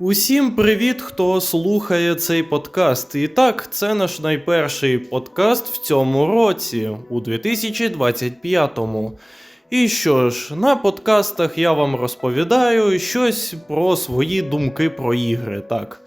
Усім привіт, хто слухає цей подкаст. І так, це наш найперший подкаст в цьому році, у 2025-му. І що ж, на подкастах я вам розповідаю щось про свої думки про ігри, так.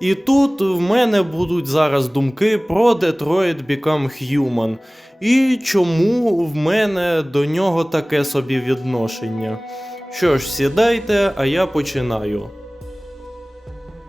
І тут в мене будуть зараз думки про Detroit Become Human. І чому в мене до нього таке собі відношення. Що ж, сідайте, а я починаю.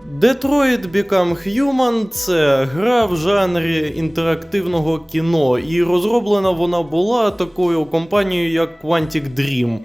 Detroit Become Human це гра в жанрі інтерактивного кіно, і розроблена вона була такою компанією, як Quantic Dream.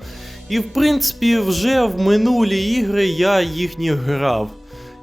І в принципі, вже в минулі ігри я їхні грав.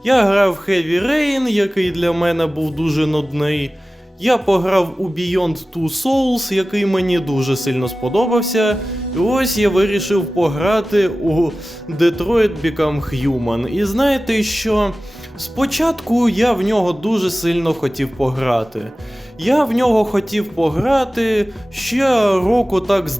Я грав Heavy Rain, який для мене був дуже нудний. Я пограв у Beyond Two Souls, який мені дуже сильно сподобався. І ось я вирішив пограти у Detroit Become Human. І знаєте що? Спочатку я в нього дуже сильно хотів пограти. Я в нього хотів пограти ще року так з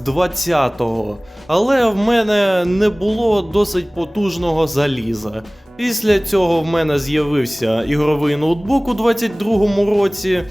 20-го, але в мене не було досить потужного заліза. Після цього в мене з'явився ігровий ноутбук у 22-му році,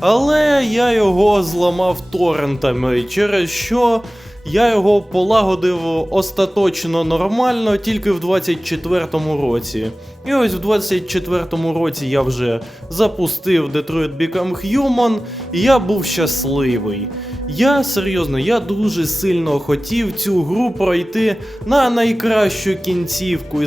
але я його зламав торрентами, через що я його полагодив остаточно нормально тільки в 24-му році. І ось в 24-му році я вже запустив Detroit Become Human, і я був щасливий. Я серйозно, я дуже сильно хотів цю гру пройти на найкращу кінцівку і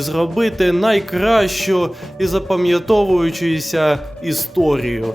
зробити найкращу і запам'ятовуючуся історію.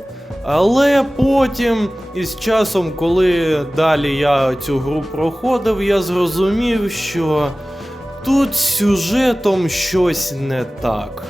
Але потім, із часом, коли далі я цю гру проходив, я зрозумів, що тут сюжетом щось не так.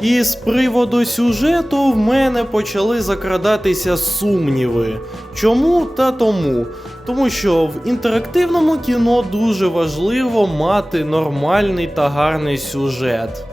І з приводу сюжету в мене почали закрадатися сумніви. Чому та тому? Тому що в інтерактивному кіно дуже важливо мати нормальний та гарний сюжет.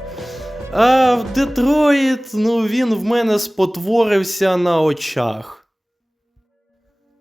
А в Детройт, ну він в мене спотворився на очах.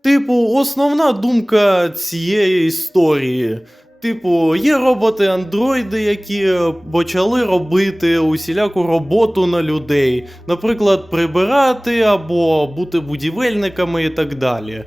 Типу, основна думка цієї історії. Типу, є роботи-андроїди, які почали робити усіляку роботу на людей, наприклад, прибирати або бути будівельниками і так далі.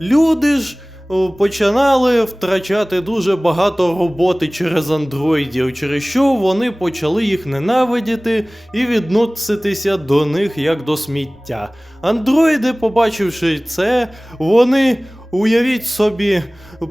Люди ж починали втрачати дуже багато роботи через андроїдів, через що вони почали їх ненавидіти і відноситися до них як до сміття. Андроїди, побачивши це, вони. Уявіть собі,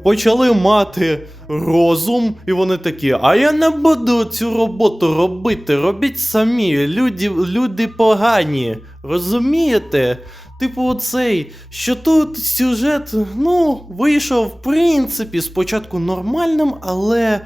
почали мати розум, і вони такі, а я не буду цю роботу робити, робіть самі, люди, люди погані, розумієте? Типу, оцей, що тут сюжет, ну, вийшов, в принципі, спочатку нормальним, але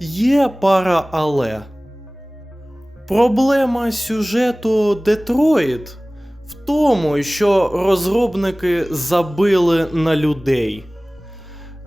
є пара але. Проблема сюжету Детройт в тому, що розробники забили на людей.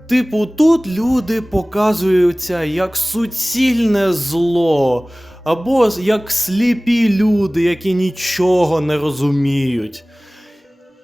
Типу, тут люди показуються як суцільне зло, або як сліпі люди, які нічого не розуміють.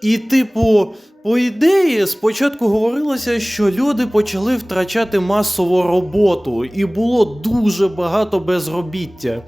І, типу, по ідеї, спочатку говорилося, що люди почали втрачати масово роботу, і було дуже багато безробіття.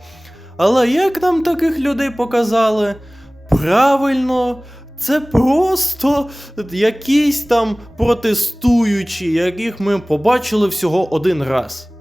Але як нам таких людей показали? Правильно, це просто якісь там протестуючі, яких ми побачили всього один раз.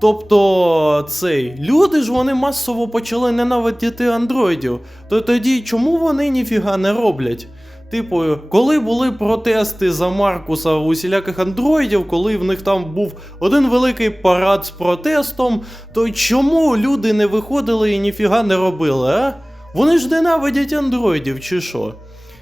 Тобто, цей, люди ж вони масово почали ненавидіти андроїдів. То тоді чому вони ніфіга не роблять? Типу, коли були протести за Маркуса усіляких андроїдів, коли в них там був один великий парад з протестом, то чому люди не виходили і ніфіга не робили, а? Вони ж ненавидять андроїдів, чи що?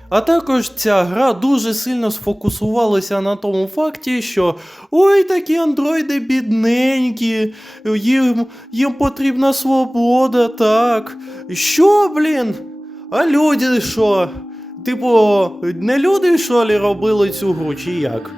А також ця гра дуже сильно сфокусувалася на тому факті, що ой, такі андроїди бідненькі, їм, їм потрібна свобода, так. Що, блін? А люди що? Типу, не люди що ли робили цю гру, чи як?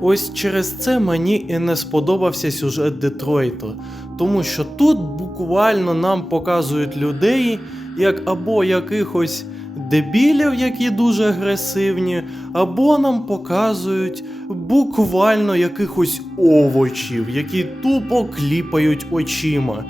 Ось через це мені і не сподобався сюжет Детройту, тому що тут буквально нам показують людей як або якихось дебілів, які дуже агресивні, або нам показують буквально якихось овочів, які тупо кліпають очима.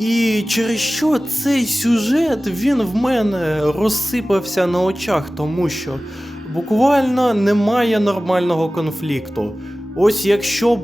І через що цей сюжет він в мене розсипався на очах, тому що буквально немає нормального конфлікту. Ось якщо б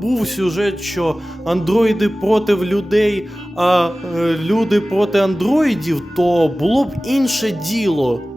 був сюжет, що андроїди проти людей, а е, люди проти андроїдів, то було б інше діло.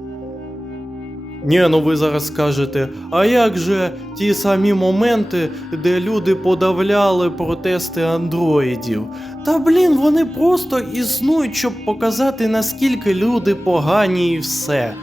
Ні, ну ви зараз скажете, а як же ті самі моменти, де люди подавляли протести андроїдів? Та блін, вони просто існують, щоб показати, наскільки люди погані і все.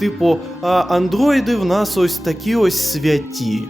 Типу, а андроїди в нас ось такі ось святі.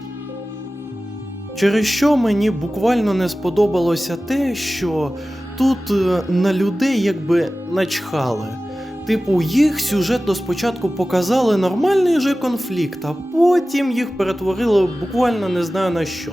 Через що мені буквально не сподобалося те, що тут е, на людей якби начхали. Типу, їх сюжетно спочатку показали нормальний же конфлікт, а потім їх перетворили буквально не знаю на що.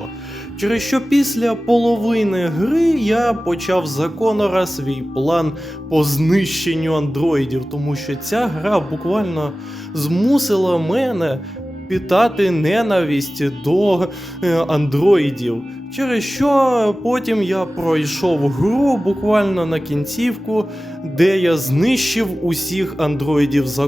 Через що після половини гри я почав за Конора свій план по знищенню андроїдів, тому що ця гра буквально змусила мене питати ненависть до е, андроїдів. Через що потім я пройшов гру буквально на кінцівку, де я знищив усіх андроїдів за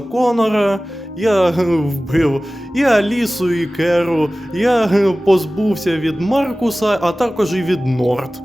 Конора. Я е, вбив і Алісу, і Керу, я е, позбувся від Маркуса, а також і від Норд.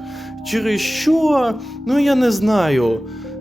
Через що, ну я не знаю.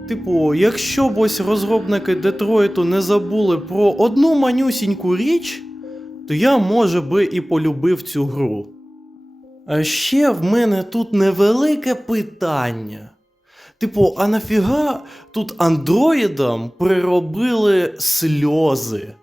Типу, якщо б ось розробники Детройту не забули про одну манюсіньку річ, то я, може би, і полюбив цю гру. А ще в мене тут невелике питання. Типу, а нафіга тут андроїдам приробили сльози?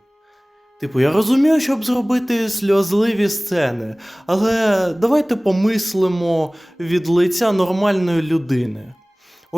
Типу, я розумію, щоб зробити сльозливі сцени, але давайте помислимо від лиця нормальної людини.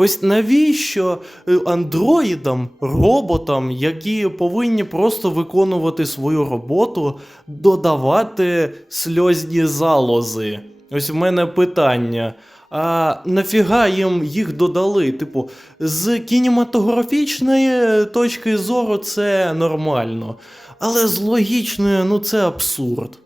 Ось навіщо е, андроїдам, роботам, які повинні просто виконувати свою роботу, додавати сльозні залози? Ось в мене питання. А нафіга їм їх додали? Типу, з кінематографічної точки зору це нормально, але з логічної, ну це абсурд.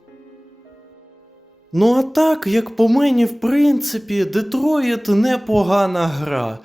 Ну а так, як по мені, в принципі, Детройт непогана гра.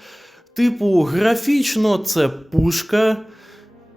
Типу, графічно це пушка,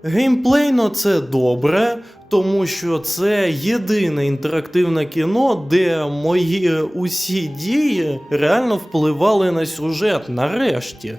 геймплейно це добре, тому що це єдине інтерактивне кіно, де мої усі дії реально впливали на сюжет нарешті.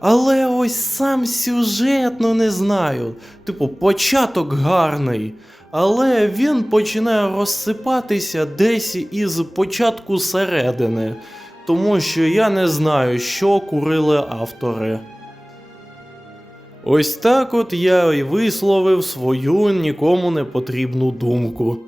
Але ось сам сюжет, ну не знаю. Типу, початок гарний, але він починає розсипатися десь із початку середини, тому що я не знаю, що курили автори. Ось так от я і висловив свою нікому не потрібну думку.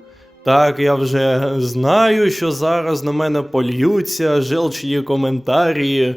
Так, я вже знаю, що зараз на мене польються желчні коментарі.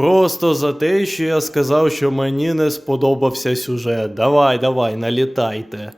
Просто за те, що я сказав, що мені не сподобався сюжет. Давай, давай, налітайте.